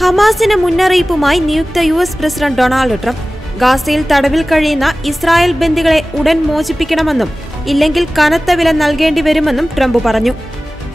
ഹമാസിന് മുന്നറിയിപ്പുമായി നിയുക്ത U S president Donald Trump. ഗാസയിൽ തടവിൽ കഴിയുന്ന ഇസ്രായേൽ ബന്ദികളെ ഉടൻ മോചിപ്പിക്കണമെന്നും ഇല്ലെങ്കിൽ കനത്ത വില നൽകേണ്ടി വരുമെന്നും ട്രംപ് പറഞ്ഞു.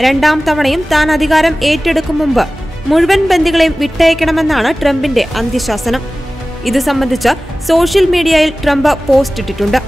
രണ്ടാം തവണയും താൻ അധികാരം ഏറ്റെടുക്കും മുമ്പ് മുഴുവൻ ബന്ദികളെയും വിട്ടയക്കണമെന്നാണ് ട്രംപിന്റെ അന്ത്യശാസനം. ഇത് സംബന്ധിച്ച് സോഷ്യൽ മീഡിയയിൽ ട്രംപ് പോസ്റ്റ് ഇട്ടിട്ടുണ്ട്.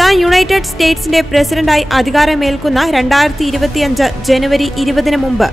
താൻ യുണൈറ്റഡ് സ്റ്റേറ്റ്സിന്റെ പ്രസിഡന്റായി അധികാരമേൽക്കുന്ന രണ്ടായിരത്തി ഇരുപത്തിയഞ്ച് ജനുവരി ഇരുപതിന് മുമ്പ്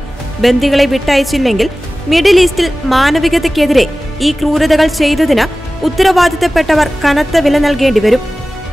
ബന്ദികളെ വിട്ടയച്ചില്ലെങ്കിൽ മിഡിൽ ഈസ്റ്റിൽ മാനവികതയ്ക്കെതിരെ ഈ ക്രൂരതകൾ ചെയ്തതിന് ഉത്തരവാദിത്തപ്പെട്ടവർ കനത്ത വില നൽകേണ്ടി വരും.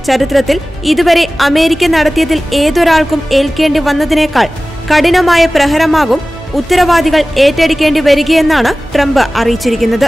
ചരിത്രത്തിൽ ഇതുവരെ അമേരിക്ക നടത്തിയതിൽ ഏതൊരാൾക്കും ഏൽക്കേണ്ടി വന്നതിനേക്കാൾ കഠിനമായ പ്രഹരമാകും ഉത്തരവാദികൾ ഏറ്റെടുക്കേണ്ടി വരികയെന്നാണ് ട്രംപ് അറിയിച്ചിരിക്കുന്നത്.